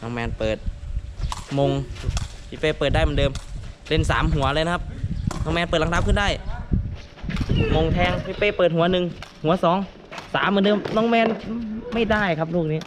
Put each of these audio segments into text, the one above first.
น้องแมนเปิดมงพี่เป้เปิดได้เหมือนเดิม เล่นสามหัวเลยนะครับน้องแมนเปิดรองเท้าขึ้นได้ มงแทงพี่เป้เปิดหัวหนึ่งหัวสองสามเหมือนเดิมน้องแมนไม่ได้ครับลูกนี้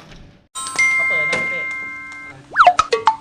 เขาเปิดนะพี่เป้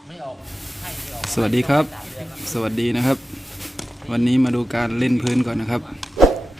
ไม่ออกให้ไม่ออกสวัสดีครับ สวัสดีนะครับ วันนี้มาดูการเล่นพื้นก่อนนะครับ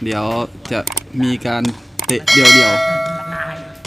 เดี๋ยวจะมีการเตะเดี่ยวๆ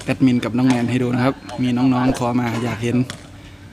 แอดมินกับน้องแมนให้ดูนะครับ มีน้องๆขอมาอยากเห็น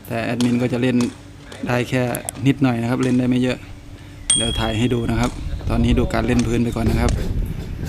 แต่แอดมินก็จะเล่นได้แค่นิดหน่อยนะครับ เล่นได้ไม่เยอะ เดี๋ยวถ่ายให้ดูนะครับ ตอนนี้ดูการเล่นพื้นไปก่อนนะครับ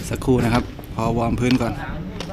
สักครู่นะครับ พอวอร์มพื้นก่อน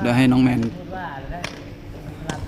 เดี๋ยวให้น้องแมน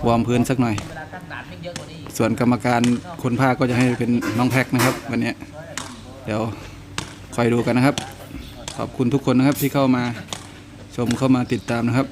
วอร์มพื้นสักหน่อย ส่วนกรรมการคนภาคก็จะให้เป็นน้องแพ็คนะครับ วันนี้ เดี๋ยวคอยดูกันนะครับ ขอบคุณทุกคนนะครับที่เข้ามาชมเข้ามาติดตามนะครับ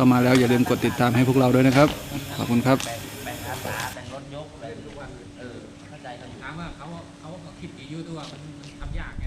เข้ามาแล้วอย่าลืมกดติดตามให้พวกเราด้วยนะครับ ขอบคุณครับแบ่งอาสาแบ่งรถยกแบ่งทุกวันเออเข้าใจครับถามว่าเขาเขาเขาคิดดีอยู่ตัวมันมันทำยากไง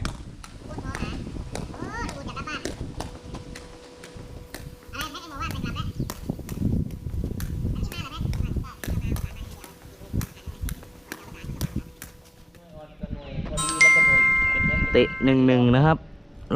เตะหนึ่งหนึ่งนะครับ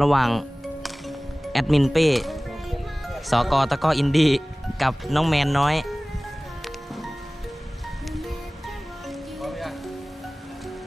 ระหว่างแอดมินเป้ สกตะก้ออินดี้กับน้องแมนน้อย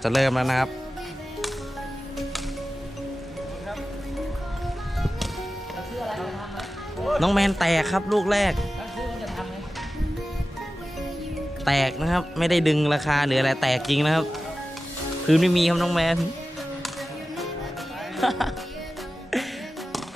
จะเริ่มแล้วนะครับ น้องแมนแตกครับลูกแรก แตกนะครับไม่ได้ดึงราคาหรืออะไรแตกจริงนะครับ พื้นไม่มีครับน้องแมน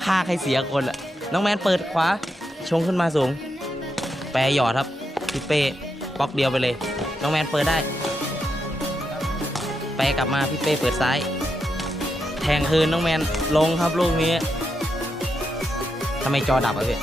พาใครเสียคนอะ น้องแมนเปิดขวา ชงขึ้นมาสูง แปรหยอดครับพี่เป้บล็อกเดียวไปเลย น้องแมนเปิดได้ แปรกลับมาพี่เป้เปิดซ้าย แทงคืนน้องแมนลงครับลูกนี้ทำไมจอดับอะพี่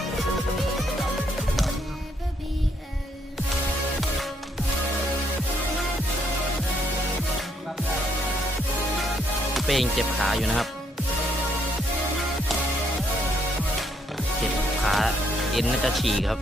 เป้งเจ็บขาอยู่นะครับ เอ็นน่าจะฉีกครับ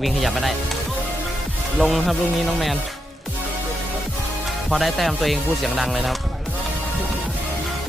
วิ่งขยับไม่ได้ ลงครับลูกนี้น้องแมน พอได้แต้มตัวเองพูดเสียงดังเลยนะครับ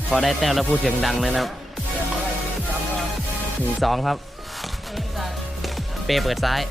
พอได้แต้มแล้วพูดเสียงดังเลยนะครับหนึ่งสองครับ เปเปิดซ้าย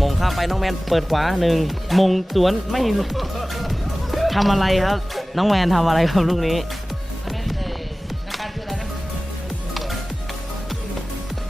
มงข้ามไปน้องแมนเปิดขวาหนึ่งมงสวนไม่ทำอะไรครับ น้องแมนทำอะไรครับลูกนี้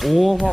โอ้พอ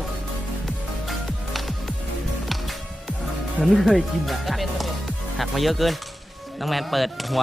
ฉันไม่เคยกินอะหักมาเยอะเกิน น้องแมนเปิดหัว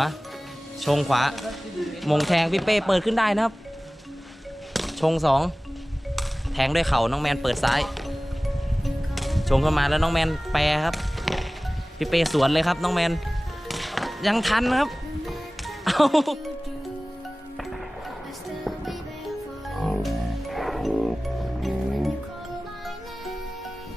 ชงขวา มงแทงพี่เป้เปิดขึ้นได้นะครับ ชงสอง แทงด้วยเข่าน้องแมนเปิดซ้าย ชงเข้ามาแล้วน้องแมนแปรครับ พี่เป้สวนเลยครับ น้องแมน ยังทันครับ เอา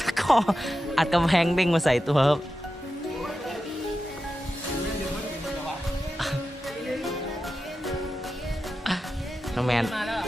ตะกร้ออัดกำแพงเด้งมาใส่ตัวครับ น้องแมน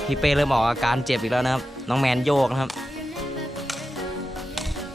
พี่เป้เริ่มออกอาการเจ็บอีกแล้วนะครับ น้องแมนโยกนะครับ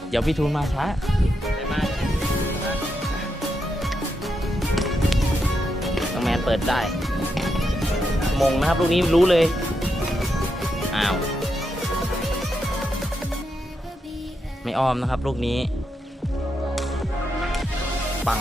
เดี๋ยวพี่ทูนมาช้าน้องแมนเปิดได้ มงนะครับลูกนี้รู้เลย ไม่อ้อมนะครับ ลูกนี้ฝั่ง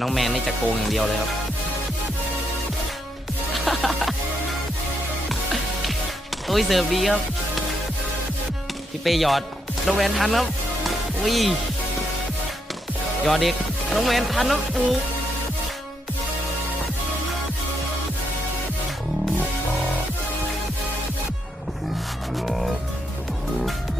น้องแมนนี่จะโกงอย่างเดียวเลยครับ โอ้ยเสิร์ฟดีครับ พี่เป้หยอดน้องแมนทันครับอุ้ยหยอดเด็กน้องแมนทันครับอู้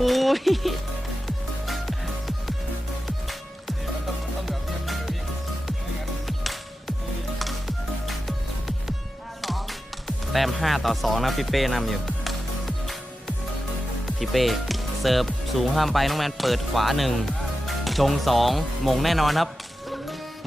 อุ้ยแต้ม5ต่อ 2 นะพี่เป้นำอยู่ พี่เป้ เสิร์ฟสูงห้ามไปน้องแมนเปิดขวาหนึ่งชง 2 มงแน่นอนครับ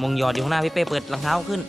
มงหยอดอยู่ข้างหน้าพี่เป้เปิดรองเท้าขึ้น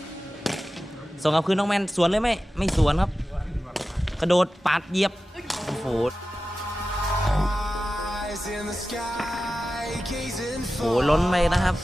ส่งกลับคืนน้องแมนสวนเลยไหมไม่สวนครับ กระโดดปาดเหยียบ โอ้โห โอ้โหล้นไปนะครับ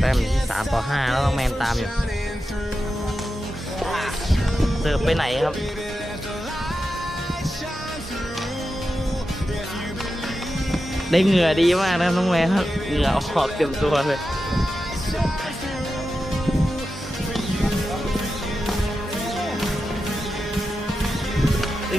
แต้มที่สามต่อห้าแล้วต้องแมนตามอยู่เสิร์ฟไปไหนครับได้เหงื่อดีมากนะครับน้องแมนครับเหงื่อออกเต็มตัวเลย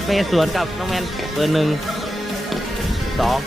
เฟสวนกับน้องแมนเบอร์หนึ่งสอง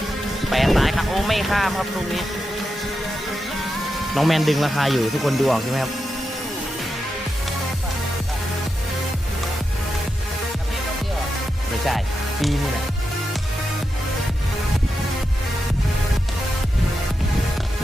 แปดสายครับโอ้ไม่ข้ามครับตรงนี้ น้องแมนดึงราคาอยู่ทุกคนดูออกใช่ไหมครับไม่ใช่ปีนี่แหละ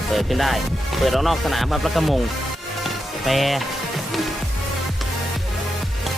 เปิดขึ้นได้ เปิดออกนอกสนามครับแล้วก็มงแปร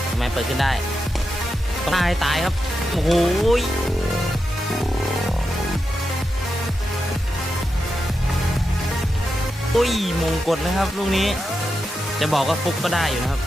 ทำไมเปิดขึ้นได้ ตายตายครับ โอ้โหยอุ้ยมงกดนะครับลูกนี้ จะบอกว่าฟุกก็ได้อยู่นะครับ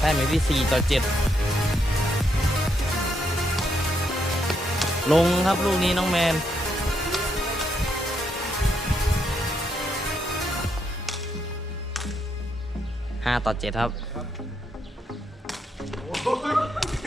ได้ไหมพี่สี่ต่อเจ็ดลงครับลูกนี้น้องแมน ห้าต่อเจ็ดครับ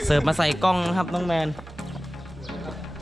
เสิร์ฟมาใส่กล้องนะครับน้องแมน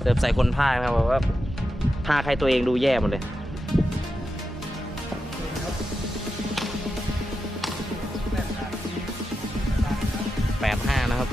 เสิร์ฟใส่คนพากย์นะครับแบอกว่าพาให้ตัวเองดูแย่หมดเลยแปดห้านะครับ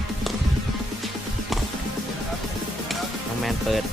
น้องแมนเปิด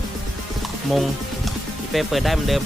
มงพี่เป้เปิดได้เหมือนเดิม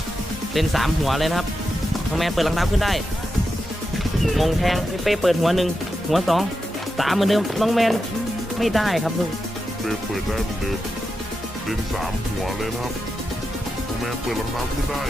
เล่นสามหัวเลยนะครับ น้องแมนเปิดลังเท้าขึ้นได้ มงแทงพี่เป้เปิดหัวหนึ่งหัวสองสามเหมือนเดิมน้องแมนไม่ได้ครับลูกเป้เปิดได้เหมือนเดิมเล่นสามหัวเลยนะครับน้องแมนเปิดรองเท้าขึ้นได้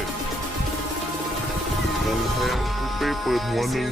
มงแทงเป้เปิดหัวหนึ่ง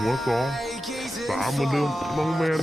หัวสองสามเหมือนเดิมน้องแมน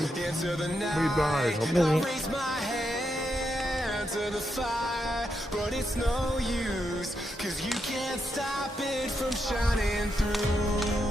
ไม่ได้ครับลูกนี้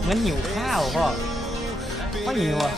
เหมือนหิวข้าวพ่อพ่อหิวอะ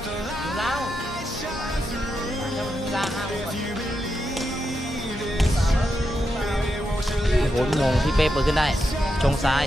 โอ้โหมงพี่เป้เปิดขึ้นได้ ชงซ้าย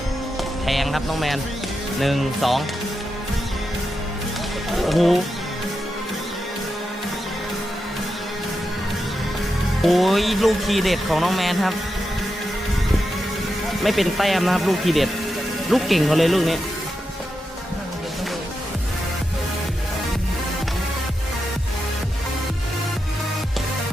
แทงครับน้องแมนหนึ่งสองโอ้โหโอ้ยลูกทีเด็ดของน้องแมนครับ ไม่เป็นแต้มนะครับ ลูกทีเด็ด ลูกเก่งเขาเลยลูกนี้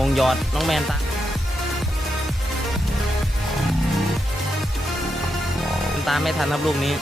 มงยอดน้องแมนตาตามไม่ทันครับลูกนี้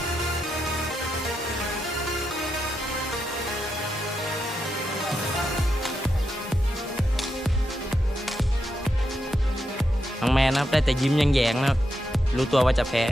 น้องแมนนะครับได้แต่ยิ้มยันแยงนะครับ รู้ตัวว่าจะแพ้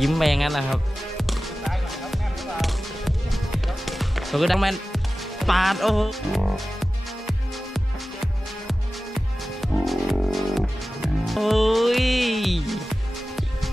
ยิ้มไปงั้นนะครับก็คือน้องแมนปาดโอ้โห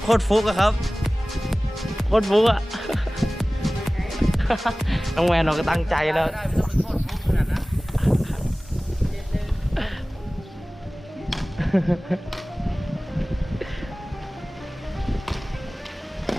โคตรฟุกอะครับ โคตรฟุกอะน้องแมนเราก็ตั้งใจแล้ว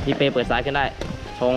พี่เปเปิดซ้ายขึ้นได้ ชง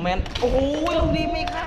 องแมน โอ้โหลูกนี้ไม่ค่ะ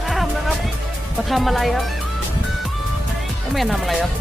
ข้ามนะครับ มาทำอะไรครับน้องแมนทำอะไรครับ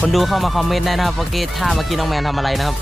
คนดูเข้ามาคอมเมนต์ได้นะครับว่าเกตท่าเมื่อกี้น้องแมนทำอะไรนะครับ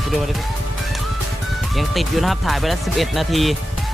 ไปดูมาดิ ติดอยู่นะครับถ่ายไปแล้ว 11 นาที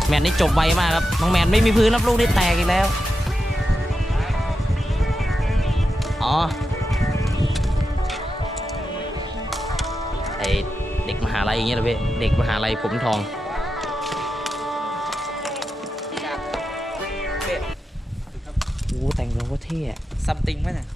แมนนี่จบไวมากครับน้องแมนไม่มีพื้นครับลูกนี่แตกอีกแล้ว อ๋อไอเด็กมหาลัยอย่างเงี้ยเหรอพี่เด็กมหาลัยผมทองโอ้แต่งตัวโคตรเท่อะซัมติงไหมเนี่ย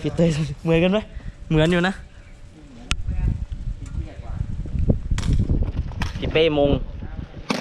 พี่เต้ยเหมือนกันไหมเหมือนอยู่นะ เป้มง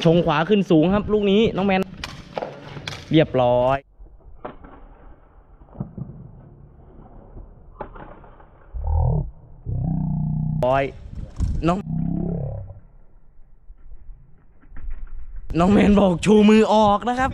ชงขวาขึ้นสูงครับ ลูกนี้น้องแมน เรียบร้อยร้อยน้อง น้องแมนบอกชูมือออกนะครับ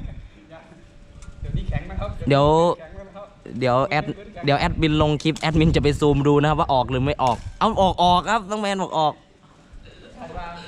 เดี๋ยวนี้แข็งนะครับเดี๋ยว แข็งนะครับ เดี๋ยวแอดเดี๋ยวแอดมินลงคลิปแอดมินจะไปซูมดูนะครับว่าออกหรือไม่ออก เอาออกออกครับต้องแมนบอกออก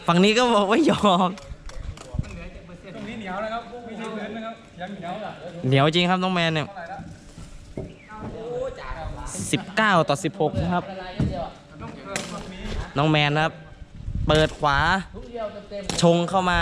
ฝั่งนี้ก็บอกว่ายอมตรงนี้เหนียวนะครับไม่ใช่พื้นนะครับยังเหนียวอะเหนียวจริงครับน้องแมนเนี่ยสิบเก้าต่อสิบหกนะครับ น้องแมนนะครับ เปิดขวา ชงเข้ามา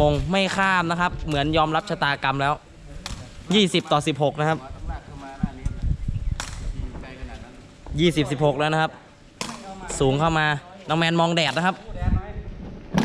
มงไม่ข้ามนะครับ เหมือนยอมรับชะตากรรมแล้ว 20 ต่อ 16 นะครับ 20 16 แล้วนะครับ สูงเข้ามา น้องแมนมองแดดนะครับ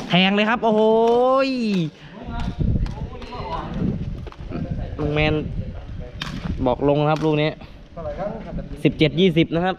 แทงเลยครับ โอ้โหยน้องแมนบอกลงนะครับลูกนี้17 20นะครับ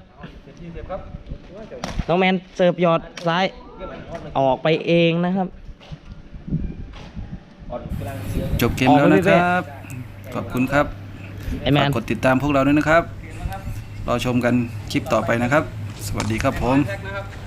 น้องแมนเสิร์ฟหยอดซ้าย ออกไปเองนะครับ จบเกมแล้วนะครับ ขอบคุณครับไอแมฝากนกดติดตามพวกเราด้วยนะครับ รอชมกันคลิปต่อไปนะครับ สวัสดีครับผมคลิป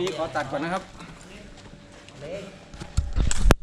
นี้ขอตัดก่อนนะครับ